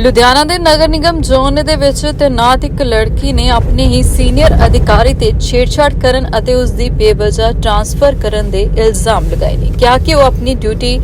ਲੁਧਿਆਣਾ ਦੇ ਨਗਰ ਨਿਗਮ ਜ਼ੋਨ ਦੇ ਵਿੱਚ ਤੈਨਾਤ ਇੱਕ ਲੜਕੀ ਨੇ ਆਪਣੇ ਹੀ ਸੀਨੀਅਰ ਅਧਿਕਾਰੀ ਤੇ ਛੇੜਛਾੜ ਕਰਨ ਅਤੇ ਉਸ ਦੀ ਬੇਵਜ੍ਹਾ ਟਰਾਂਸਫਰ ਕਰਨ ਦੇ ਇਲਜ਼ਾਮ ਲਗਾਏ ਨੇ। ਕਿਹਾ ਕਿ ਉਹ ਆਪਣੀ ਡਿਊਟੀ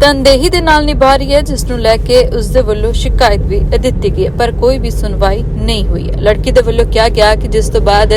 ਤਨਦੇਹੀ ਦੇ ਨਾਲ ਨਿਭਾ ਰਹੀ ਹੈ, ਜਿਸ ਨੂੰ ਲੈ ਕੇ ਉਸ ਦੇ ਵੱਲੋਂ ਸ਼ਿਕਾਇਤ ਵੀ ਦਿੱਤੀ ਗਈ ਪਰ ਕੋਈ ਵੀ ਸੁਣਵਾਈ ਨਹੀਂ ਹੋਈ ਹੈ। ਲੜਕੀ ਦੇ ਵੱਲੋਂ ਕਿਹਾ ਗਿਆ ਕਿ ਜਿਸ ਤੋਂ ਬਾਅਦ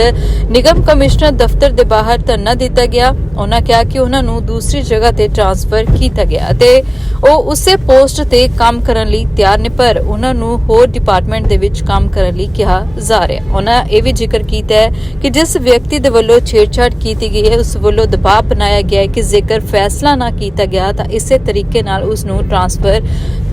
ਨਿਗਮ ਕਮਿਸ਼ਨਰ ਦਫ਼ਤਰ ਦੇ ਬਾਹਰ ਧਰਨਾ ਦਿੱਤਾ ਗਿਆ, ਉਹਨਾਂ ਕਿਹਾ ਕਿ ਉਹਨਾਂ ਨੂੰ ਦੂਸਰੀ ਜਗ੍ਹਾ ਤੇ ਟਰਾਂਸਫਰ ਕੀਤਾ ਗਿਆ ਅਤੇ ਉਹ ਉਸੇ ਪੋਸਟ ਤੇ ਕੰਮ ਕਰਨ ਲਈ ਤਿਆਰ ਨੇ, ਪਰ ਉਹਨਾਂ ਨੂੰ ਹੋਰ ਡਿਪਾਰਟਮੈਂਟ ਦੇ ਵਿੱਚ ਕੰਮ ਕਰਨ ਲਈ ਕਿਹਾ ਜਾ ਰਿਹਾ ਉਹਨਾਂ ਇਹ ਵੀ ਜ਼ਿਕਰ ਕੀਤਾ ਹੈ ਕਿ ਜਿਸ ਵਿਅਕਤੀ ਦੇ ਵੱਲੋਂ ਛੇੜਛਾੜ ਕੀਤੀ ਗਈ ਹੈ, ਉਸ ਵੱਲੋਂ ਦਬਾਅ ਬਣਾਇਆ ਗਿਆ ਹੈ ਕਿ ਜੇਕਰ ਫੈਸਲਾ ਨਾ ਕੀਤਾ ਗਿਆ ਤਾਂ ਇਸੇ ਤਰੀਕੇ ਨਾਲ ਉਸ ਨੂੰ ਟ੍ਰਾਂਸਫਰ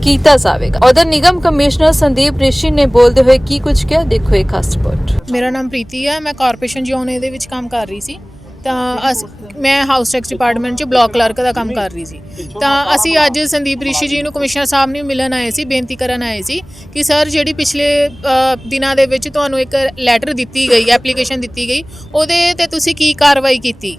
ਕੀਤਾ ਜਾਵੇਗਾ। ਉਧਰ ਨਿਗਮ ਕਮਿਸ਼ਨਰ ਸੰਦੀਪ ਰਿਸ਼ੀ ਨੇ ਬੋਲਦੇ ਹੋਏ ਕੀ ਕੁਝ ਕਿਹਾ? ਦੇਖੋ ਇਹ ਖਾਸ ਰਿਪੋਰਟ ਮੇਰਾ ਨਾਮ ਪ੍ਰੀਤੀ ਹੈ। ਮੈਂ ਕਾਰਪੋਰੇਸ਼ਨ ਜ਼ੋਨ ਇਹਦੇ ਵਿੱਚ ਕੰਮ ਕਰ ਰਹੀ ਸੀ। ਤਾਂ ਅਸ ਮੈਂ ਹਾਊਸ ਟੈਕਸ ਡਿਪਾਰਟਮੈਂਟ 'ਚ ਬਲਾਕ ਕਲਰਕ ਦਾ ਕੰਮ ਕਰ ਰਹੀ ਸੀ। ਤਾਂ ਅਸੀਂ ਅੱਜ ਸੰਦੀਪ ਰਿਸ਼ੀ ਜੀ ਨੂੰ ਕਮਿਸ਼ਨਰ ਸਾਹਿਬ ਨੂੰ ਮਿਲਣ ਆਏ ਸੀ ਬੇਨਤੀ ਕਰਨ ਆਏ ਸੀ ਕਿ ਸਰ ਜਿਹੜੀ ਪਿਛਲੇ ਅ, ਦਿਨਾਂ ਦੇ ਵਿੱਚ ਤੁਹਾਨੂੰ ਇੱਕ ਲੈਟਰ ਦਿੱਤੀ ਗਈ ਐਪਲੀਕੇਸ਼ਨ ਦਿੱਤੀ ਗਈ ਉਹਦੇ ਤੇ ਤੁਸੀਂ ਕੀ ਕਾਰਵਾਈ ਕੀਤੀ?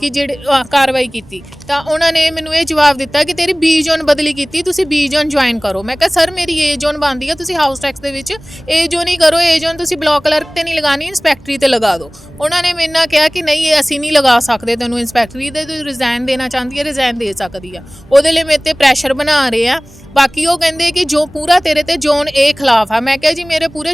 ਕਿ ਜਿਹੜੇ ਅ, ਕਾਰਵਾਈ ਕੀਤੀ। ਤਾਂ ਉਹਨਾਂ ਨੇ ਮੈਨੂੰ ਇਹ ਜਵਾਬ ਦਿੱਤਾ ਕਿ ਤੇਰੀ ਬੀ ਜ਼ੋਨ ਬਦਲੀ ਕੀਤੀ ਤੁਸੀਂ ਬੀ ਜ਼ੋਨ ਜੁਆਇਨ ਕਰੋ। ਮੈਂ ਕਿਹਾ ਸਰ ਮੇਰੀ ਏ ਜ਼ੋਨ ਬਣਦੀ ਆ ਤੁਸੀਂ ਹਾਊਸ ਟੈਕਸ ਦੇ ਵਿੱਚ ਏ ਜ਼ੋਨ ਹੀ ਕਰੋ ਏ ਜ਼ੋਨ ਤੁਸੀਂ ਬਲਾਕ ਕਲਰਕ ਤੇ ਨਹੀਂ ਲਗਾਣੀ ਇਨਸਪੈਕਟਰੀ ਤੇ ਲਗਾ ਦਿਓ। ਉਹਨਾਂ ਨੇ ਮੇਰੇ ਨਾਲ ਕਿਹਾ ਕਿ ਨਹੀਂ ਇਹ ਅਸੀਂ ਨਹੀਂ ਲਗਾ ਸਕਦੇ ਤੈਨੂੰ ਇਨਸਪੈਕਟਰੀ ਦੇ ਤੂੰ ਰਿਜ਼ਾਈਨ ਦੇਣਾ ਚਾਹੁੰਦੀ ਹੈ ਰਿਜ਼ਾਈਨ ਦੇ ਸਕਦੀ ਆ। ਉਹਦੇ ਲਈ ਮੇਰੇ ਤੇ ਪ੍ਰੈਸ਼ਰ ਬਣਾ ਰਹੇ ਆ। ਬਾਕੀ ਉਹ ਕਹਿੰਦੇ ਕਿ ਜੋ ਪੂਰਾ ਤੇਰੇ ਤੇ ਜ਼ੋਨ ਏ ਖਿਲਾਫ ਆ। ਮੈਂ ਕਿਹਾ ਜੀ, ਮੇਰੇ ਪੂਰੇ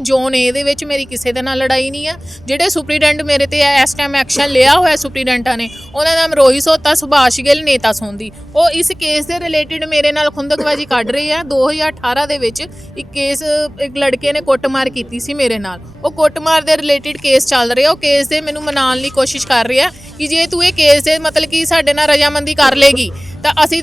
ਜ਼ੋਨ ਏ ਦੇ ਵਿੱਚ ਮੇਰੀ ਕਿਸੇ ਦੇ ਨਾਲ ਲੜਾਈ ਨਹੀਂ ਆ। ਜਿਹੜੇ ਸੁਪਰੀਡੈਂਟ ਮੇਰੇ ਤੇ ਇਸ ਟਾਈਮ ਐਕਸ਼ਨ ਲਿਆ ਹੋਇਆ ਸੁਪਰੀਡੈਂਟਾਂ ਨੇ, ਉਹਨਾਂ ਦਾ ਨਾਮ ਰੋਹਿਤ ਸੋਤਾ, ਸੁਭਾਸ਼ ਗਿੱਲ, ਨੇਤਾ ਸੋਂਦੀ। ਉਹ ਇਸ ਕੇਸ ਦੇ ਰਿਲੇਟਡ ਮੇਰੇ ਨਾਲ ਖੁੰਦਕਬਾਜੀ ਕੱਢ ਰਹੇ ਆ। 2018 ਦੇ ਵਿੱਚ ਇੱਕ ਕੇਸ ਇੱਕ ਲੜਕੇ ਨੇ ਕੁੱਟਮਾਰ ਕੀਤੀ ਸੀ ਮੇਰੇ ਨਾਲ। ਉਹ ਕੁੱਟਮਾਰ ਦੇ ਰਿਲੇਟਡ ਕੇਸ ਚੱਲ ਰਿਹਾ ਉਹ ਕੇਸ ਦੇ ਮੈਨੂੰ ਮਨਾਉਣ ਲਈ ਕੋਸ਼ਿਸ਼ ਕਰ ਰਿਹਾ ਕਿ ਜੇ ਤੂੰ ਇਹ ਕੇਸ ਦੇ ਮਤਲਬ ਕਿ ਸਾਡੇ ਨਾਲ ਰਜਾਮੰਦੀ ਕਰ ਲੇਗੀ ਤਾਂ ਅਸੀਂ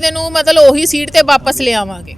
ਤੈਨੂੰ ਮਤਲਬ ਉਹੀ ਸੀਟ ਤੇ ਵਾਪਸ ਲਿਆਵਾਂਗੇ।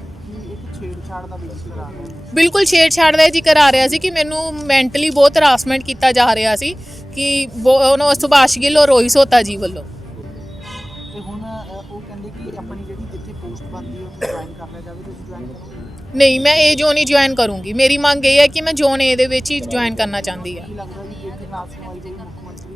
ਬਿਲਕੁਲ ਛੇੜਛਾੜ ਦਾ ਜ਼ਿਕਰ ਆ ਰਿਹਾ ਸੀ ਕਿ ਮੈਨੂੰ ਮੈਂਟਲੀ ਬਹੁਤ ਹਰਾਸਮੈਂਟ ਕੀਤਾ ਜਾ ਰਿਹਾ ਸੀ ਕਿ ਉਹਨੂੰ ਸੁਭਾਸ਼ ਗਿੱਲ ਔਰ ਰੋਹਿਤ ਸੋਤਾ ਜੀ ਵੱਲੋਂ। ਤੇ ਹੁਣ ਅ, ਉਹ ਕਹਿੰਦੇ ਕਿ ਆਪਣੀ ਜਿਹੜੀ ਜਿੱਥੇ ਪੋਸਟ ਬਣਦੀ ਹੈ ਉੱਥੇ ਜੁਆਇਨ ਕਰ ਲਿਆ ਜਾਵੇ ਤੁਸੀਂ ਜੁਆਇਨ ਕਰੋਗੇ? ਨਹੀਂ ਮੈਂ ਇਹ ਜ਼ੋਨ ਹੀ ਜੁਆਇਨ ਕਰੂੰਗੀ। ਮੇਰੀ ਮੰਗ ਇਹ ਹੈ ਕਿ ਮੈਂ ਜ਼ੋਨ ਏ ਦੇ ਵਿੱਚ ਹੀ ਜੁਆਇਨ ਕਰਨਾ ਚਾਹੁੰਦੀ ਹਾਂ ਕੀ ਲੱਗਦਾ ਵੀ ਇੱਥੇ ਨਾ ਸੁਣਵਾਈ ਹੋਈ ਮੁੱਖ ਮੰਤਰੀ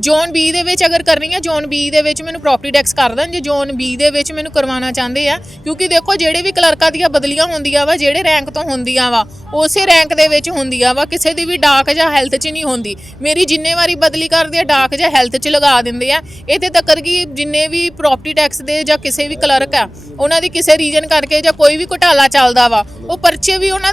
ਜ਼ੋਨ ਬੀ ਦੇ ਵਿੱਚ ਅਗਰ ਕਰਨੀ ਹੈ ਜ਼ੋਨ ਬੀ ਦੇ ਵਿੱਚ ਮੈਨੂੰ ਪ੍ਰੋਪਰਟੀ ਟੈਕਸ ਕਰ ਦੇਣ, ਜੇ ਜ਼ੋਨ ਬੀ ਦੇ ਵਿੱਚ ਮੈਨੂੰ ਕਰਵਾਉਣਾ ਚਾਹੁੰਦੇ ਆ, ਕਿਉਂਕਿ ਦੇਖੋ ਜਿਹੜੇ ਵੀ ਕਲਰਕਾਂ ਦੀਆਂ ਬਦਲੀਆਂ ਹੁੰਦੀਆਂ ਵਾ, ਜਿਹੜੇ ਰੈਂਕ ਤੋਂ ਹੁੰਦੀਆਂ ਵਾ, ਉਸੇ ਰੈਂਕ ਦੇ ਵਿੱਚ ਹੁੰਦੀਆਂ ਵਾ, ਕਿਸੇ ਦੀ ਵੀ ਡਾਕ ਜਾਂ ਹੈਲਥ 'ਚ ਨਹੀਂ ਹੁੰਦੀ। ਮੇਰੀ ਜਿੰਨੇ ਵਾਰੀ ਬਦਲੀ ਕਰਦੇ ਆ ਡਾਕ ਜਾਂ ਹੈਲਥ 'ਚ ਲਗਾ ਦਿੰਦੇ ਆ, ਇੱਥੇ ਤੱਕ ਕਿ ਜਿੰਨੇ ਵੀ ਪ੍ਰੋਪਰਟੀ ਟੈਕਸ ਦੇ ਜਾਂ ਕਿਸੇ ਵੀ ਕਲਰਕ ਆ, ਉਹਨਾਂ ਦੀ ਕਿਸੇ ਰੀਜਨ ਕਰਕੇ ਜਾਂ ਕੋਈ ਵੀ ਘੁਟਾਲਾ ਚੱਲਦਾ ਵਾ, ਉਹ ਪਰਚੇ ਵੀ ਉਹਨਾਂ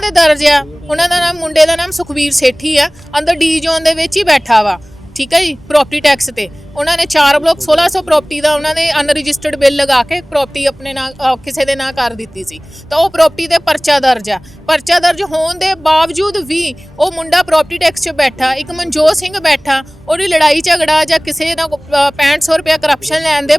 ਦੇ ਦਰਜ ਆ, ਉਹਨਾਂ ਦਾ ਨਾਮ, ਮੁੰਡੇ ਦਾ ਨਾਮ ਸੁਖਬੀਰ ਸੇਠੀ ਆ, ਅੰਦਰ ਡੀ ਜ਼ੋਨ ਦੇ ਵਿੱਚ ਹੀ ਬੈਠਾ ਵਾ। ਠੀਕ ਹੈ ਜੀ ਪ੍ਰਾਪਰਟੀ ਟੈਕਸ ਤੇ। ਉਹਨਾਂ ਨੇ 4 ਬਲੋਕ 1600 ਪ੍ਰਾਪਰਟੀ ਦਾ ਉਹਨਾਂ ਨੇ ਅਨਰਜਿਸਟਰਡ ਬਿੱਲ ਲਗਾ ਕੇ ਪ੍ਰਾਪਰਟੀ ਆਪਣੇ ਨਾਲ ਕਿਸੇ ਦੇ ਨਾਂ ਕਰ ਦਿੱਤੀ ਸੀ। ਤਾਂ ਉਹ ਪ੍ਰਾਪਰਟੀ ਤੇ ਪਰਚਾ ਦਰਜ ਆ। ਪਰਚਾ ਦਰਜ ਹੋਣ ਦੇ ਬਾਵਜੂਦ ਵੀ ਉਹ ਮੁੰਡਾ ਪ੍ਰਾਪਰਟੀ ਟੈਕਸ 'ਚ ਬੈਠਾ ਇੱਕ ਮਨਜੋਤ ਸਿੰਘ ਬੈਠਾ ਉਹਦੀ ਲੜਾਈ ਝਗੜਾ ਜਾਂ ਕਿਸੇ ਨਾਲ ਕੋ- ਅਹ, 6500 ਰੁਪਇਆ ਕਰਪਸ਼ਨ ਲੈਣ ਦੇ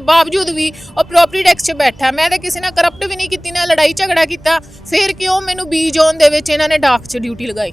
ਬਾਵਜੂਦ ਵੀ ਉਹ ਪ੍ਰਾਪਰਟੀ ਟੈਕਸ 'ਚ ਬੈਠਾ। ਮੈਂ ਤਾਂ ਕਿਸੇ ਨਾਲ ਕਰਪਟ ਵੀ ਨਹੀਂ ਕੀਤੀ ਨਾ ਲੜਾਈ ਝਗੜਾ ਕੀਤਾ ਫਿਰ ਕਿਉਂ ਮੈਨੂੰ ਬੀ ਜ਼ੋਨ ਦੇ ਵਿੱਚ ਇਹਨਾਂ ਨੇ ਡਾਕ 'ਚ ਡਿਊਟੀ ਲਗਾਈ?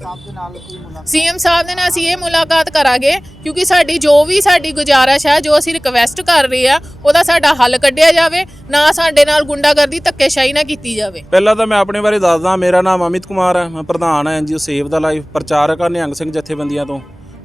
ਸਾਹਿਬ ਦੇ ਨਾਲ ਕੋਈ ਮੁਲਾਕਾਤ ਸੀਐਮ ਸਾਹਿਬ ਦੇ ਨਾਲ ਅਸੀਂ ਇਹ ਮੁਲਾਕਾਤ ਕਰਾਂਗੇ ਕਿਉਂਕਿ ਸਾਡੀ ਜੋ ਵੀ ਸਾਡੀ ਗੁਜ਼ਾਰਿਸ਼ ਹੈ ਜੋ ਅਸੀਂ ਰਿਕਵੈਸਟ ਕਰ ਰਹੇ ਆ ਉਹਦਾ ਸਾਡਾ ਹੱਲ ਕੱਢਿਆ ਜਾਵੇ ਨਾ ਸਾਡੇ ਨਾਲ ਗੁੰਡਾਗਰਦੀ ਧੱਕੇਸ਼ਾਹੀ ਨਾ ਕੀਤੀ ਜਾਵੇ। ਪਹਿਲਾਂ ਤਾਂ ਮੈਂ ਆਪਣੇ ਬਾਰੇ ਦੱਸਦਾ ਮੇਰਾ ਨਾਮ ਅਮਿਤ ਕੁਮਾਰ ਹੈ ਮੈਂ ਪ੍ਰਧਾਨ ਹਾਂ ਐਨਜੀਓ ਸੇਵ ਦਾ ਲਾਈਫ ਪ੍ਰਚਾਰਕ ਹਾਂ ਨਿਹੰਗ ਸਿੰਘ ਜਥੇਬੰਦੀਆਂ ਤੋਂ।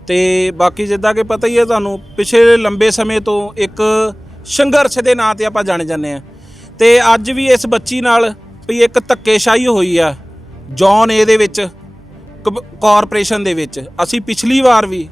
ਤੇ ਬਾਕੀ ਜਿੱਦਾਂ ਕਿ ਪਤਾ ਹੀ ਹੈ ਤੁਹਾਨੂੰ ਪਿਛਲੇ ਲੰਬੇ ਸਮੇਂ ਤੋਂ ਇੱਕ ਸੰਘਰਸ਼ ਦੇ ਨਾਂ ਤੇ ਆਪਾਂ ਜਾਣੇ ਜਾਂਦੇ ਆ ਤੇ ਅੱਜ ਵੀ ਇਸ ਬੱਚੀ ਨਾਲ ਵੀ ਇੱਕ ਧੱਕੇਸ਼ਾਹੀ ਹੋਈ ਆ ਜੌਨ ਏ ਦੇ ਵਿੱਚ। ਕਾਰਪੋਰੇਸ਼ਨ ਦੇ ਵਿੱਚ। ਅਸੀਂ ਪਿਛਲੀ ਵਾਰ ਵੀ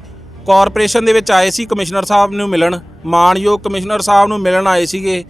ਕਾਰਪੋਰੇਸ਼ਨ ਦੇ ਵਿੱਚ ਆਏ ਸੀ, ਕਮਿਸ਼ਨਰ ਸਾਹਿਬ ਨੂੰ ਮਿਲਣ। ਮਾਨਯੋਗ ਕਮਿਸ਼ਨਰ ਸਾਹਿਬ ਨੂੰ ਮਿਲਣ ਆਏ ਸੀਗੇ।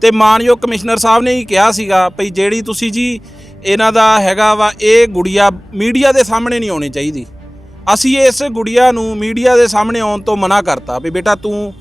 ਤੇ ਮਾਨਯੋਗ ਕਮਿਸ਼ਨਰ ਸਾਹਿਬ ਨੇ ਹੀ ਕਿਹਾ ਸੀਗਾ ਭਈ ਜਿਹੜੀ ਤੁਸੀਂ ਜੀ ਇਹਨਾਂ ਦਾ ਹੈਗਾ ਵਾ, ਇਹ ਗੁੜੀਆ ਮੀਡੀਆ ਦੇ ਸਾਹਮਣੇ ਨਹੀਂ ਆਉਣੀ ਚਾਹੀਦੀ। ਅਸੀਂ ਇਸ ਗੁੜੀਆ ਨੂੰ ਮੀਡੀਆ ਦੇ ਸਾਹਮਣੇ ਆਉਣ ਤੋਂ ਮਨਾ ਕਰਤਾ ਵੀ ਬੇਟਾ ਤੂੰ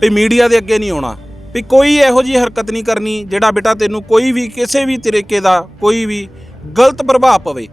ਵੀ ਮੀਡੀਆ ਦੇ ਅੱਗੇ ਨਹੀਂ ਆਉਣਾ। ਵੀ ਕੋਈ ਇਹੋ ਜੀ ਹਰਕਤ ਨਹੀਂ ਕਰਨੀ ਜਿਹੜਾ ਬੇਟਾ ਤੈਨੂੰ ਕੋਈ ਵੀ ਕਿਸੇ ਵੀ ਤਰੀਕੇ ਦਾ ਕੋਈ ਵੀ ਗਲਤ ਪ੍ਰਭਾਵ ਪਵੇ।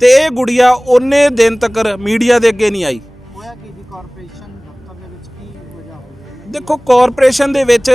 ਤੇ ਇਹ ਗੁੜੀਆ ਉਹਨੇ ਦਿਨ ਤੱਕ ਮੀਡੀਆ ਦੇ ਅੱਗੇ ਨਹੀਂ ਆਈ। ਹੋਇਆ ਕਿ ਜੀ? ਕਾਰਪੋਰੇਸ਼ਨ ਦਫ਼ਤਰ ਦੇ ਵਿੱਚ ਕੀ ਵਜ੍ਹਾ ਹੋਈ? ਦੇਖੋ ਕਾਰਪੋਰੇਸ਼ਨ ਦੇ ਵਿੱਚ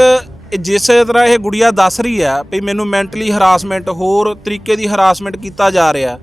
ਜਿਸ ਤਰ੍ਹਾਂ ਇਹ ਗੁੜੀਆ ਦੱਸ ਰਹੀ ਹੈ ਵੀ ਮੈਨੂੰ ਮੈਂਟਲੀ ਹਰਾਸਮੈਂਟ ਹੋਰ ਤਰੀਕੇ ਦੀ ਹਰਾਸਮੈਂਟ ਕੀਤਾ ਜਾ ਰਿਹਾ।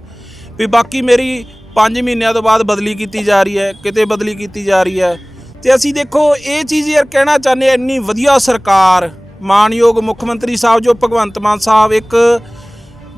ਵੀ ਬਾਕੀ ਮੇਰੀ 5 ਮਹੀਨਿਆਂ ਤੋਂ ਬਾਅਦ ਬਦਲੀ ਕੀਤੀ ਜਾ ਰਹੀ ਹੈ ਕਿਤੇ ਬਦਲੀ ਕੀਤੀ ਜਾ ਰਹੀ ਹੈ। ਤੇ ਅਸੀਂ ਦੇਖੋ ਇਹ ਚੀਜ਼ ਯਾਰ ਕਹਿਣਾ ਚਾਹੁੰਦੇ ਇੰਨੀ ਵਧੀਆ ਸਰਕਾਰ ਮਾਨਯੋਗ ਮੁੱਖ ਮੰਤਰੀ ਸਾਹਿਬ ਜੋ ਭਗਵੰਤ ਮਾਨ ਸਾਹਿਬ ਇੱਕ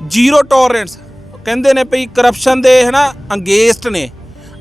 ਜ਼ੀਰੋ ਟੋਲਰੈਂਸ ਕਹਿੰਦੇ ਨੇ ਭਈ ਕਰਪਸ਼ਨ ਦੇ, ਹਨਾ ਅੰਗੇਸਟ ਨੇ।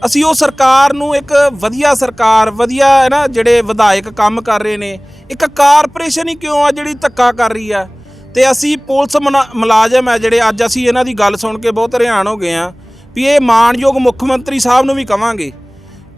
ਅਸੀਂ ਉਹ ਸਰਕਾਰ ਨੂੰ ਇੱਕ ਵਧੀਆ ਸਰਕਾਰ, ਵਧੀਆ ਹੈ ਨਾ ਜਿਹੜੇ ਵਿਧਾਇਕ ਕੰਮ ਕਰ ਰਹੇ ਨੇ, ਇੱਕ ਕਾਰਪੋਰੇਸ਼ਨ ਹੀ ਕਿਉਂ ਆ ਜਿਹੜੀ ਧੱਕਾ ਕਰ ਰਹੀ ਆ? ਤੇ ਅਸੀਂ ਪੁਲਿਸ ਮੁਨਾ- ਮੁਲਾਜ਼ਮ ਆ ਜਿਹੜੇ, ਅੱਜ ਅਸੀਂ ਇਹਨਾਂ ਦੀ ਗੱਲ ਸੁਣ ਕੇ ਬਹੁਤ ਹੈਰਾਨ ਹੋ ਗਏ ਆ ਵੀ ਇਹ ਮਾਣਯੋਗ ਮੁੱਖ ਮੰਤਰੀ ਸਾਹਿਬ ਨੂੰ ਵੀ ਕਵਾਂਗੇ।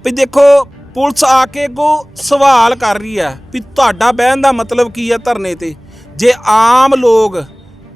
ਵੀ ਦੇਖੋ, ਪੁਲਿਸ ਆ ਕੇ ਅੱਗੋਂ ਸਵਾਲ ਕਰ ਰਹੀ ਆ ਵੀ ਤੁਹਾਡਾ ਬਹਿਣ ਦਾ ਮਤਲਬ ਕੀ ਹੈ ਧਰਨੇ ਤੇ? ਜੇ ਆਮ ਲੋਕ,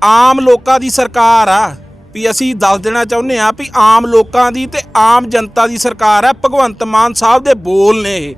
ਆਮ ਲੋਕਾਂ ਦੀ ਸਰਕਾਰ ਆ ਵੀ ਅਸੀਂ ਦੱਸ ਦੇਣਾ ਚਾਹੁੰਦੇ ਆ ਵੀ ਆਮ ਲੋਕਾਂ ਦੀ ਤੇ ਆਮ ਜਨਤਾ ਦੀ ਸਰਕਾਰ ਹੈ, ਭਗਵੰਤ ਮਾਨ ਸਾਹਿਬ ਦੇ ਬੋਲ ਨੇ ਇਹ,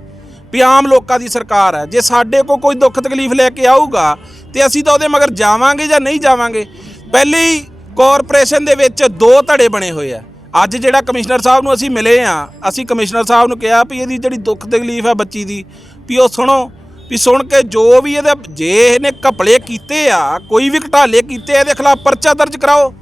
ਵੀ ਆਮ ਲੋਕਾਂ ਦੀ ਸਰਕਾਰ ਹੈ। ਜੇ ਸਾਡੇ ਕੋ ਕੋਈ ਦੁੱਖ ਤਕਲੀਫ ਲੈ ਕੇ ਆਊਗਾ ਤੇ ਅਸੀਂ ਤਾਂ ਉਹਦੇ ਮਗਰ ਜਾਵਾਂਗੇ ਜਾਂ ਨਹੀਂ ਜਾਵਾਂਗੇ? ਪਹਿਲੀ ਹੀ ਕਾਰਪੋਰੇਸ਼ਨ ਦੇ ਵਿੱਚ ਦੋ ਧੜੇ ਬਣੇ ਹੋਏ ਆ। ਅੱਜ ਜਿਹੜਾ ਕਮਿਸ਼ਨਰ ਸਾਹਿਬ ਨੂੰ ਅਸੀਂ ਮਿਲੇ ਆ ਅਸੀਂ ਕਮਿਸ਼ਨਰ ਸਾਹਿਬ ਨੂੰ ਕਿਹਾ ਵੀ ਇਹਦੀ ਜਿਹੜੀ ਦੁੱਖ ਤਕਲੀਫ ਹੈ ਬੱਚੀ ਦੀ, ਵੀ ਉਹ ਸੁਣੋ, ਵੀ ਸੁਣ ਕੇ ਜੋ ਵੀ ਇਹਦੇ, ਜੇ ਇਹਨੇ ਘਪਲੇ ਕੀਤੇ ਆ, ਕੋਈ ਵੀ ਘਟਾਲੇ ਕੀਤੇ ਇਹਦੇ ਖਿਲਾਫ ਪਰਚਾ ਦਰਜ ਕਰਾਓ।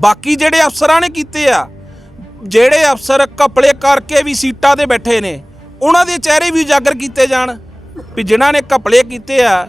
ਬਾਕੀ ਜਿਹੜੇ ਅਫਸਰਾਂ ਨੇ ਕੀਤੇ ਆ, ਜਿਹੜੇ ਅਫਸਰ ਘਪਲੇ ਕਰਕੇ ਵੀ ਸੀਟਾਂ ਤੇ ਬੈਠੇ ਨੇ, ਉਹਨਾਂ ਦੇ ਚਿਹਰੇ ਵੀ ਉਜਾਗਰ ਕੀਤੇ ਜਾਣ ਵੀ ਜਿਨ੍ਹਾਂ ਨੇ ਘਪਲੇ ਕੀਤੇ ਆ।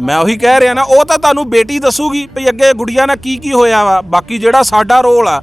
ਮੈਂ ਉਹੀ ਕਹਿ ਰਿਹਾ ਨਾ, ਉਹ ਤਾਂ ਤੁਹਾਨੂੰ ਬੇਟੀ ਦੱਸੂਗੀ ਵੀ ਅੱਗੇ ਗੁੜੀਆਂ ਨਾਲ ਕੀ ਕੀ ਹੋਇਆ ਵਾ। ਬਾਕੀ ਜਿਹੜਾ ਸਾਡਾ ਰੋਲ ਆ,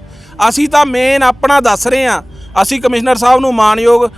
ਅਸੀਂ ਤਾਂ ਮੇਨ ਆਪਣਾ ਦੱਸ ਰਹੇ ਆ। ਅਸੀਂ ਕਮਿਸ਼ਨਰ ਸਾਹਿਬ ਨੂੰ ਮਾਨਯੋਗ,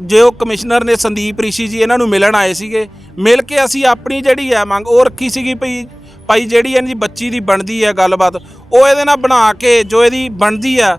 ਜੇ ਉਹ ਕਮਿਸ਼ਨਰ ਨੇ ਸੰਦੀਪ ਰਿਸ਼ੀ ਜੀ ਇਹਨਾਂ ਨੂੰ ਮਿਲਣ ਆਏ ਸੀਗੇ, ਮਿਲ ਕੇ ਅਸੀਂ ਆਪਣੀ ਜਿਹੜੀ ਆ ਮੰਗ ਉਹ ਰੱਖੀ ਸੀਗੀ ਭਈ ਭਾਈ ਜਿਹੜੀ ਇਹਨਾਂ ਦੀ ਬੱਚੀ ਦੀ ਬਣਦੀ ਹੈ ਗੱਲਬਾਤ, ਉਹ ਇਹਦੇ ਨਾਲ ਬਣਾ ਕੇ ਜੋ ਇਹਦੀ ਬਣਦੀ ਆ,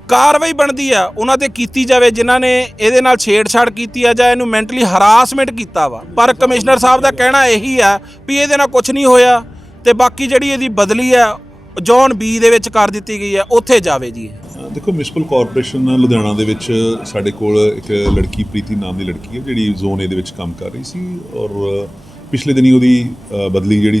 ਕਾਰਵਾਈ ਬਣਦੀ ਆ, ਉਹਨਾਂ ਤੇ ਕੀਤੀ ਜਾਵੇ, ਜਿਨ੍ਹਾਂ ਨੇ ਇਹਦੇ ਨਾਲ ਛੇੜਛਾੜ ਕੀਤੀ ਆ ਜਾਂ ਇਹਨੂੰ ਮੈਂਟਲੀ ਹਰਾਸਮੈਂਟ ਕੀਤਾ ਵਾ। ਪਰ ਕਮਿਸ਼ਨਰ ਸਾਹਿਬ ਦਾ ਕਹਿਣਾ ਇਹੀ ਆ ਵੀ ਇਹਦੇ ਨਾਲ ਕੁਝ ਨਹੀਂ ਹੋਇਆ ਤੇ ਬਾਕੀ ਜਿਹੜੀ ਇਹਦੀ ਬਦਲੀ ਆ ਜੌਨ ਬੀ ਦੇ ਵਿੱਚ ਕਰ ਦਿੱਤੀ ਗਈ ਆ, ਉੱਥੇ ਜਾਵੇ ਜੀ ਦੇਖੋ ਮਿਊਨਿਸਪਲ ਕਾਰਪੋਰੇਸ਼ਨ ਲੁਧਿਆਣਾ ਦੇ ਵਿੱਚ ਸਾਡੇ ਕੋਲ ਇੱਕ ਲੜਕੀ, ਪ੍ਰੀਤੀ ਨਾਮ ਦੀ ਲੜਕੀ ਹੈ, ਜਿਹੜੀ ਜ਼ੋਨ ਏ ਦੇ ਵਿੱਚ ਕੰਮ ਕਰ ਰਹੀ ਸੀ ਔਰ ਪਿਛਲੇ ਦਿਨੀ ਉਹਦੀ ਬਦਲੀ ਜਿਹੜੀ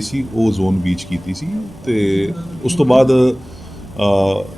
ਸੀ ਉਹ ਜ਼ੋਨ ਬੀ 'ਚ ਕੀਤੀ ਸੀ ਤੇ ਉਸ ਤੋਂ ਬਾਅਦ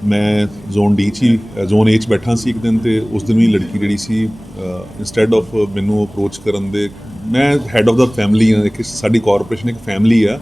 ਮੈਂ ਜ਼ੋਨ ਡੀ 'ਚ ਹੀ, ਜ਼ੋਨ ਏ 'ਚ ਬੈਠਾ ਸੀ ਇੱਕ ਦਿਨ ਤੇ ਉਸ ਦਿਨ ਵੀ ਲੜਕੀ ਜਿਹੜੀ ਸੀ ਇਨਸਟੈਡ ਆਫ ਮੈਨੂੰ ਅਪਰੋਚ ਕਰਨ ਦੇ ਮੈਂ ਹੈੱਡ ਆਫ ਦਾ ਫੈਮਿਲੀ ਹਾਂ ਕਿ ਸਾਡੀ ਕਾਰਪੋਰੇਸ਼ਨ ਇੱਕ ਫੈਮਿਲੀ ਆ।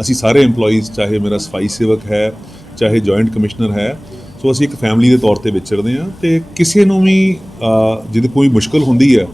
ਅਸੀਂ ਸਾਰੇ EMPLOYEES ਚਾਹੇ ਮੇਰਾ ਸਫ਼ਾਈ ਸੇਵਕ ਹੈ ਚਾਹੇ ਜੁਆਇੰਟ ਕਮਿਸ਼ਨਰ ਹੈ ਸੋ ਅਸੀਂ ਇੱਕ ਫੈਮਿਲੀ ਦੇ ਤੌਰ ਤੇ ਵਿਚਰਦੇ ਹਾਂ ਤੇ ਕਿਸੇ ਨੂੰ ਵੀ ਅ, ਜਦ ਕੋਈ ਮੁਸ਼ਕਲ ਹੁੰਦੀ ਹੈ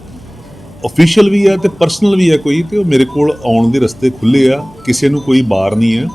ਅਫੀਸ਼ੀਅਲ ਵੀ ਹੈ ਤੇ ਪਰਸਨਲ ਵੀ ਹੈ ਕੋਈ, ਤੇ ਉਹ ਮੇਰੇ ਕੋਲ ਆਉਣ ਦੇ ਰਸਤੇ ਖੁੱਲੇ ਆ, ਕਿਸੇ ਨੂੰ ਕੋਈ ਬਾਰ ਨਹੀਂ ਹੈ।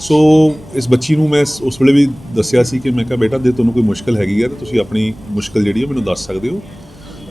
ਸੋ ਇਸ ਬੱਚੀ ਨੂੰ ਮੈਂ ਉਸ ਵੇਲੇ ਵੀ ਦੱਸਿਆ ਸੀ ਕਿ ਮੈਂ ਕਿਹਾ, ਬੇਟਾ, ਜੇ ਤੁਹਾਨੂੰ ਕੋਈ ਮੁਸ਼ਕਲ ਹੈਗੀ ਹੈ ਤਾਂ ਤੁਸੀਂ ਆਪਣੀ ਮੁਸ਼ਕਲ ਜਿਹੜੀ ਹੈ ਮੈਨੂੰ ਦੱਸ ਸਕਦੇ ਹੋ।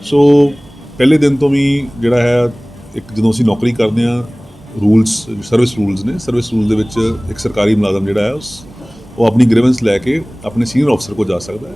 ਸੋ ਪਹਿਲੇ ਦਿਨ ਤੋਂ ਵੀ ਜਿਹੜਾ ਹੈ, ਇੱਕ ਜਦੋਂ ਅਸੀਂ ਨੌਕਰੀ ਕਰਦੇ ਹਾਂ ਰੂਲਸ ਸਰਵਿਸ ਰੂਲਸ ਨੇ ਸਰਵਿਸ ਰੂਲ ਦੇ ਵਿੱਚ ਇੱਕ ਸਰਕਾਰੀ ਮੁਲਾਜ਼ਮ ਜਿਹੜਾ ਹੈ, ਉਸ, ਉਹ ਆਪਣੀ ਗ੍ਰੀਵੈਂਸ ਲੈ ਕੇ ਆਪਣੇ ਸੀਨੀਅਰ ਅਫਸਰ ਕੋਲ ਜਾ ਸਕਦਾ ਹੈ।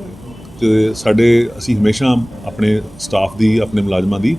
ਤੇ ਸਾਡੇ, ਅਸੀਂ ਹਮੇਸ਼ਾ ਆਪਣੇ ਸਟਾਫ ਦੀ, ਆਪਣੇ ਮੁਲਾਜ਼ਮਾਂ ਦੀ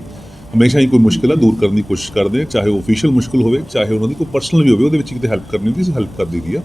ਹਮੇਸ਼ਾ ਹੀ ਕੋਈ ਮੁਸ਼ਕਿਲ ਆ ਦੂਰ ਕਰਨ ਦੀ ਕੋਸ਼ਿਸ਼ ਕਰਦੇ ਹਾਂ ਚਾਹੇ ਉਹ ਅਫੀਸ਼ੀਅਲ ਮੁਸ਼ਕਿਲ ਹੋਵੇ, ਚਾਹੇ ਉਹਨਾਂ ਦੀ ਕੋਈ ਪਰਸਨਲ ਵੀ ਹੋਵੇ, ਉਹਦੇ ਵਿੱਚ ਕਿਤੇ ਹੈਲਪ ਕਰਨੀ ਹੁੰਦੀ ਸੀ ਹੈਲਪ ਕਰ ਦਈਦੀ ਆ।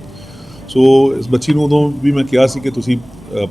ਸੋ ਇਸ ਬੱਚੀ ਨੂੰ ਉਦੋਂ ਵੀ ਮੈਂ ਕਿਹਾ ਸੀ ਕਿ ਤੁਸੀਂ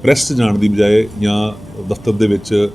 ਪ੍ਰੈਸ 'ਚ ਜਾਣ ਦੀ ਬਜਾਏ ਜਾਂ ਦਫ਼ਤਰ ਦੇ ਵਿੱਚ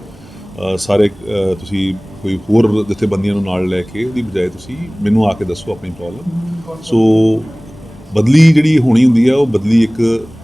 ਸਾਰੇ ਤੁਸੀਂ ਕੋਈ ਹੋਰ ਜਥੇਬੰਦੀਆਂ ਨੂੰ ਨਾਲ ਲੈ ਕੇ ਉਹਦੀ ਬਜਾਏ ਤੁਸੀਂ ਮੈਨੂੰ ਆ ਕੇ ਦੱਸੋ ਆਪਣੀ ਪ੍ਰੋਬਲਮ ਸੋ ਬਦਲੀ ਜਿਹੜੀ ਹੋਣੀ ਹੁੰਦੀ ਹੈ ਉਹ ਬਦਲੀ ਇੱਕ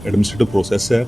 ਐਡਮਿਨਿਸਟ੍ਰੇਟਿਵ ਪ੍ਰੋਸੈਸ ਹੈ।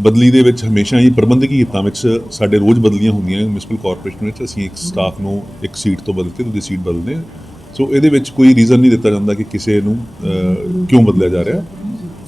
ਬਦਲੀ ਦੇ ਵਿੱਚ ਹਮੇਸ਼ਾ ਹੀ ਪ੍ਰਬੰਧਕੀ ਹਿੱਤਾਂ ਵਿੱਚ ਸਾਡੇ ਰੋਜ਼ ਬਦਲੀਆਂ ਹੁੰਦੀਆਂ ਮਿਊਨਿਸਪਲ ਕਾਰਪੋਰੇਸ਼ਨ ਵਿੱਚ ਅਸੀਂ ਇੱਕ ਸਟਾਫ ਨੂੰ ਇੱਕ ਸੀਟ ਤੋਂ ਬਦਲ ਕੇ ਦੂਜੀ ਸੀਟ ਬਦਲਦੇ ਹਾਂ। ਸੋ ਇਹਦੇ ਵਿੱਚ ਕੋਈ ਰੀਜ਼ਨ ਨਹੀਂ ਦਿੱਤਾ ਜਾਂਦਾ ਕਿ ਕਿਸੇ ਨੂੰ ਕਿਉਂ ਬਦਲਿਆ ਜਾ ਰਿਹਾ।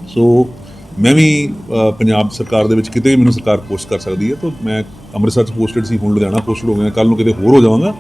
ਸੋ ਮੈਂ ਵੀ ਪੰਜਾਬ ਸਰਕਾਰ ਦੇ ਵਿੱਚ ਕਿਤੇ ਵੀ ਮੈਨੂੰ ਸਰਕਾਰ ਪੋਸਟ ਕਰ ਸਕਦੀ ਹੈ, ਤਾਂ ਮੈਂ ਅੰਮ੍ਰਿਤਸਰ 'ਚ ਪੋਸਟਡ ਸੀ, ਹੁਣ ਲੁਧਿਆਣਾ ਪੋਸਟਡ ਹੋ ਗਿਆ ਕੱਲ ਨੂੰ ਕਿਤੇ ਹੋਰ ਹੋ ਜਾਵਾਂਗਾ।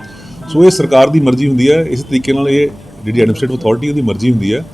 ਸੋ ਇਹ ਸਰਕਾਰ ਦੀ ਮਰਜ਼ੀ ਹੁੰਦੀ ਹੈ। ਇਸ ਤਰੀਕੇ ਨਾਲ ਇਹ ਜਿਹੜੀ ਐਡਮਿਨਿਸਟ੍ਰੇਟਿਵ ਅਥਾਰਟੀ ਉਹਦੀ ਮਰਜ਼ੀ ਹੁੰਦੀ ਹੈ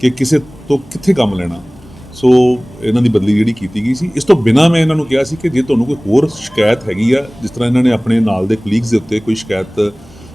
ਕਿ ਕਿਸੇ ਤੋਂ ਕਿੱਥੇ ਕੰਮ ਲੈਣਾ। ਸੋ ਇਹਨਾਂ ਦੀ ਬਦਲੀ ਜਿਹੜੀ ਕੀਤੀ ਗਈ ਸੀ, ਇਸ ਤੋਂ ਬਿਨਾ ਮੈਂ ਇਹਨਾਂ ਨੂੰ ਕਿਹਾ ਸੀ ਕਿ ਜੇ ਤੁਹਾਨੂੰ ਕੋਈ ਹੋਰ ਸ਼ਿਕਾਇਤ ਹੈਗੀ ਆ, ਜਿਸ ਤਰ੍ਹਾਂ ਇਹਨਾਂ ਨੇ ਆਪਣੇ ਨਾਲ ਦੇ ਕਲੀਗਸ ਦੇ ਉੱਤੇ ਕੋਈ ਸ਼ਿਕਾਇਤ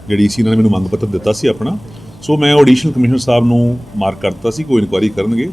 ਜਿਹੜੀ ਸੀ, ਇਹਨਾਂ ਨੇ ਮੈਨੂੰ ਮੰਗ ਪੱਤਰ ਦਿੱਤਾ ਸੀ ਆਪਣਾ, ਸੋ ਮੈਂ ਆਡੀਸ਼ਨਲ ਕਮਿਸ਼ਨਰ ਸਾਹਿਬ ਨੂੰ ਮਾਰਕ ਕਰਤਾ ਸੀ ਕੋਈ ਇਨਕੁਆਇਰੀ ਕਰਨਗੇ।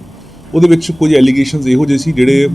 ਉਹਦੇ ਵਿੱਚ ਕੁਝ ਐਲੀਗੇਸ਼ਨਸ ਇਹੋ ਜਿਹੇ ਸੀ ਜਿਹੜੇ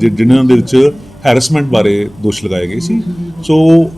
ਜਿ- ਜਿਨ੍ਹਾਂ ਦੇ ਵਿੱਚ ਹੈਰਸਮੈਂਟ ਬਾਰੇ ਦੋਸ਼ ਲਗਾਏ ਗਏ ਸੀ। ਸੋ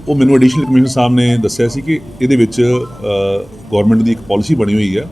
ਉਹ ਮੈਨੂੰ ਐਡੀਸ਼ਨਲ ਕਮਿਸ਼ਨਰ ਸਾਹਿਬ ਨੇ ਦੱਸਿਆ ਸੀ ਕਿ ਇਹਦੇ ਵਿੱਚ ਗਵਰਨਮੈਂਟ ਦੀ ਇੱਕ ਪਾਲਿਸੀ ਬਣੀ ਹੋਈ ਹੈ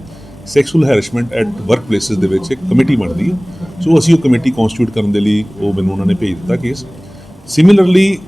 sexual harassment at work places ਦੇ ਵਿੱਚ ਇੱਕ ਕਮੇਟੀ ਬਣਦੀ ਹੈ। ਸੋ ਅਸੀਂ ਉਹ ਕਮੇਟੀ ਕਨਸਟੀਟਿਊਟ ਕਰਨ ਦੇ ਲਈ ਉਹ ਮੈਨੂੰ ਉਹਨਾਂ ਨੇ ਭੇਜ ਦਿੱਤਾ ਕੇਸ ਸਿਮਿਲਰਲੀ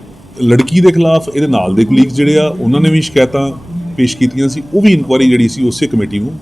ਲੜਕੀ ਦੇ ਖਿਲਾਫ ਇਹਦੇ ਨਾਲ ਦੇ ਕਲੀਗਸ ਜਿਹੜੇ ਆ, ਉਹਨਾਂ ਨੇ ਵੀ ਸ਼ਿਕਾਇਤਾਂ ਪੇਸ਼ ਕੀਤੀਆਂ ਸੀ। ਉਹ ਵੀ ਇਨਕੁਆਇਰੀ ਜਿਹੜੀ ਸੀ, ਉਸੇ ਕਮੇਟੀ ਨੂੰ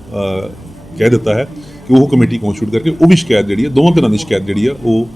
ਕਹਿ ਦਿੱਤਾ ਹੈ ਕਿ ਉਹ ਕਮੇਟੀ ਕਨਸਟੀਟਿਊਟ ਕਰਕੇ ਉਹ ਵੀ ਸ਼ਿਕਾਇਤ ਜਿਹੜੀ ਹੈ ਦੋਵਾਂ ਤਰ੍ਹਾਂ ਦੀ ਸ਼ਿਕਾਇਤ ਜਿਹੜੀ ਆ, ਉਹ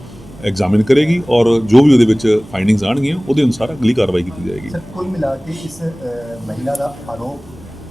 ਐਗਜ਼ਾਮਿਨ ਕਰੇਗੀ ਔਰ ਜੋ ਵੀ ਉਹਦੇ ਵਿੱਚ ਫਾਈਂਡਿੰਗਸ ਆਣਗੀਆਂ ਉਹਦੇ ਅਨੁਸਾਰ ਅਗਲੀ ਕਾਰਵਾਈ ਕੀਤੀ ਜਾਏਗੀ। ਸਰ, ਕੁੱਲ ਮਿਲਾ ਕੇ ਇਸ ਮਹਿਲਾ ਦਾ ਆਰੋਪ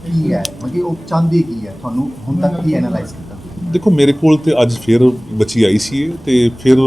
ਕੀ ਹੈ? ਮਤਲਬ ਉਹ ਚਾਹੁੰਦੀ ਕੀ ਹੈ? ਤੁਹਾਨੂੰ ਹੁਣ ਤੱਕ ਕੀ ਐਨਾਲਾਈਜ਼ ਕੀਤਾ? ਦੇਖੋ ਮੇਰੇ ਕੋਲ ਤੇ ਅੱਜ ਫਿਰ ਬੱਚੀ ਆਈ ਸੀ ਤੇ ਫਿਰ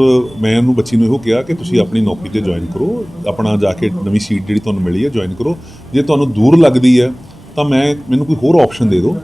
ਮੈਂ ਉਹਨੂੰ ਬੱਚੀ ਨੂੰ ਇਹੋ ਕਿਹਾ ਕਿ ਤੁਸੀਂ ਆਪਣੀ ਨੌਕਰੀ ਤੇ ਜੁਆਇਨ ਕਰੋ। ਆਪਣਾ ਜਾ ਕੇ ਨਵੀਂ ਸੀਟ ਜਿਹੜੀ ਤੁਹਾਨੂੰ ਮਿਲੀ ਹੈ ਜੁਆਇਨ ਕਰੋ। ਜੇ ਤੁਹਾਨੂੰ ਦੂਰ ਲੱਗਦੀ ਹੈ ਤਾਂ ਮੈਂ ਮੈਨੂੰ ਕੋਈ ਹੋਰ ਆਪਸ਼ਨ ਦੇ ਦਿਓ।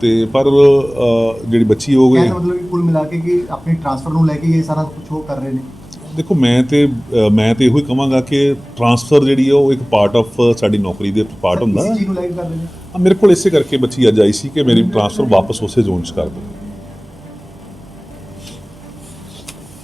ਤੇ ਪਰ ਜਿਹੜੀ ਬੱਚੀ ਹੋ ਗਈ ਮਤਲਬ ਕਿ ਕੁੱਲ ਮਿਲਾ ਕੇ ਕਿ ਆਪਣੀ ਟ੍ਰਾਂਸਫਰ ਨੂੰ ਲੈ ਕੇ ਇਹ ਸਾਰਾ ਕੁਝ ਉਹ ਕਰ ਰਹੇ ਨੇ। ਦੇਖੋ ਮੈਂ ਤੇ ਮੈਂ ਤੇ ਇਹੋ ਹੀ ਕਹਾਂਗਾ ਕਿ ਟਰਾਂਸਫਰ ਜਿਹੜੀ ਹੈ ਉਹ ਇੱਕ ਪਾਰਟ ਆਫ ਸਾਡੀ ਨੌਕਰੀ ਦੇ ਪਾਰਟ ਹੁੰਦਾ। ਨੂੰ ਕਰ ਆ, ਮੇਰੇ ਕੋਲ ਇਸੇ ਕਰਕੇ ਬੱਚੀ ਅੱਜ ਆਈ ਸੀ ਕਿ ਮੇਰੀ ਟਰਾਂਸਫਰ ਵਾਪਸ ਉਸੇ ਜ਼ੋਨ 'ਚ ਕਰ ਦਿਓ।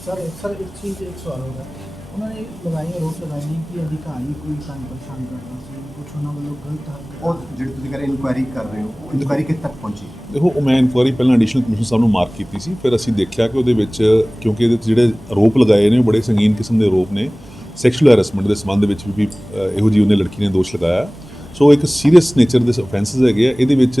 ਸਰ ਸਰ ਇੱਕ ਚੀਜ਼ ਇੱਕ ਸਵਾਲ ਹੋਗਾ ਉਹਨਾਂ ਨੇ ਲਗਾਈ ਆਰੋਪ ਲਗਾਏ ਨੇ ਕਿ ਅਧਿਕਾਰੀ ਕੋਈ ਸਾਨੂੰ ਪਰੇਸ਼ਾਨ ਕਰ ਰਿਹਾ ਸੀ ਕੁਝ ਉਹਨਾਂ ਵੱਲੋਂ ਗਲਤ ਹਰਕਤ ਉਹ ਜਿਹੜੀ ਤੁਸੀਂ ਕਰ ਇਨਕੁਆਇਰੀ ਕਰ ਰਹੇ ਹੋ ਇਨਕੁਆਇਰੀ ਕਿੱਥੇ ਤੱਕ ਪਹੁੰਚੀ? ਦੇਖੋ ਉਹ ਮੈਂ ਇਨਕੁਆਰੀ ਪਹਿਲਾਂ ਐਡੀਸ਼ਨਲ ਕਮਿਸ਼ਨ ਸਾਹਿਬ ਨੂੰ ਮਾਰਕ ਕੀਤੀ ਸੀ ਫਿਰ ਅਸੀਂ ਦੇਖਿਆ ਕਿ ਉਹਦੇ ਵਿੱਚ ਕਿਉਂਕਿ ਇਹਦੇ 'ਚ ਜਿਹੜੇ ਆਰੋਪ ਲਗਾਏ ਨੇ ਉਹ ਬੜੇ ਸੰਗੀਨ ਕਿਸਮ ਦੇ ਆਰੋਪ ਨੇ। ਸੈਕਸ਼ੂਅਲ ਹੈਰੈਸਮੈਂਟ ਦੇ ਸੰਬੰਧ ਵਿੱਚ ਵੀ ਇਹੋ ਜਿਹੀ ਉਹਨੇ ਲੜਕੀ ਨੇ ਦੋਸ਼ ਲਗਾਇਆ। ਸੋ ਇੱਕ ਸੀਰੀਅਸ ਨੇਚਰ ਦੇ ਆਫੈਂਸਸ ਹੈਗੇ ਆ। ਇਹਦੇ ਵਿੱਚ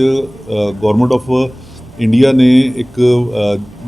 ਗਵਰਨਮੈਂਟ ਆਫ ਇੰਡੀਆ ਨੇ ਇੱਕ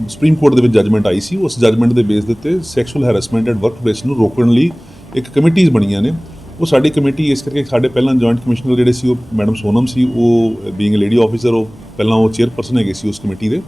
ਸੁਪਰੀਮ ਕੋਰਟ ਦੇ ਵਿੱਚ ਜੱਜਮੈਂਟ ਆਈ ਸੀ। ਉਸ ਜੱਜਮੈਂਟ ਦੇ ਬੇਸ ਦੇ ਉੱਤੇ sexual harassment and work place ਨੂੰ ਰੋਕਣ ਲਈ ਇੱਕ ਕਮੇਟੀਆਂ ਬਣੀਆਂ ਨੇ। ਉਹ ਸਾਡੀ ਕਮੇਟੀ ਇਸ ਕਰਕੇ ਸਾਡੇ ਪਹਿਲਾਂ ਜੁਆਇੰਟ ਕਮਿਸ਼ਨਰ ਜਿਹੜੇ ਸੀ, ਉਹ ਮੈਡਮ ਸੋਨਮ ਸੀ, ਉਹ ਬੀਇੰਗ ਲੇਡੀ ਆਫੀਸਰ ਉਹ ਪਹਿਲਾਂ ਉਹ ਚੇਅਰਪਰਸਨ ਹੈਗੇ ਸੀ ਉਸ ਕਮੇਟੀ ਦੇ।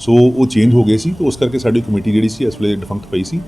ਸੋ ਉਹ ਚੇਂਜ ਹੋ ਗਏ ਸੀ, ਤੇ ਉਸ ਕਰਕੇ ਸਾਡੀ ਕਮੇਟੀ ਜਿਹੜੀ ਸੀ, ਇਸ ਵੇਲੇ ਡਿਫੰਕਟ ਪਈ ਸੀ।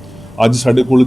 ਅੱਜ ਸਾਡੇ ਕੋਲ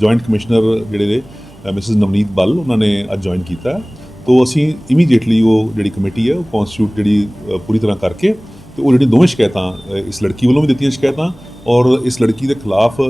ਜੁਆਇੰਟ ਕਮਿਸ਼ਨਰ ਜਿਹੜੇ ਨੇ ਮਿਸਿਸ ਨਵਨੀਤ ਬੱਲ, ਉਹਨਾਂ ਨੇ ਅੱਜ ਜੁਆਇਨ ਕੀਤਾ। ਹੈ। ਤੋ ਅਸੀਂ ਇਮੀਡੀਏਟਲੀ ਉਹ ਜਿਹੜੀ ਕਮੇਟੀ ਹੈ, ਉਹ ਕਨਸਟੀਟਿਊਟ ਜਿਹੜੀ ਪੂਰੀ ਤਰ੍ਹਾਂ ਕਰਕੇ ਤੇ ਉਹ ਜਿਹੜੀ ਦੋਵੇਂ ਸ਼ਿਕਾਇਤਾਂ ਇਸ ਲੜਕੀ ਵੱਲੋਂ ਵੀ ਦਿੱਤੀਆਂ ਸ਼ਿਕਾਇਤਾਂ ਔਰ ਇਸ ਲੜਕੀ ਦੇ ਖਿਲਾਫ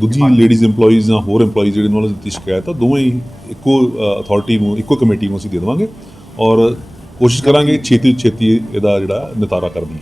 ਦੂਜੀ ਲੇਡੀਜ਼ EMPLOYEES ਜਾਂ ਹੋਰ EMPLOYEES ਜਿਹੜੇ ਉਹਨਾਂ ਨੂੰ ਦਿੱਤੀ ਸ਼ਿਕਾਇਤ ਆ ਦੋਵੇਂ ਹੀ ਇੱਕੋ ਅਥਾਰਟੀ ਨੂੰ ਇੱਕੋ ਕਮੇਟੀ ਨੂੰ ਅਸੀਂ ਦੇ ਦੇਵਾਂਗੇ ਔਰ ਕੋਸ਼ਿਸ਼ ਕਰਾਂਗੇ ਛੇਤੀ ਛੇਤੀ ਇਹਦਾ ਜਿਹੜਾ ਨਿਤਾਰਾ ਕਰਨ ਦੀ।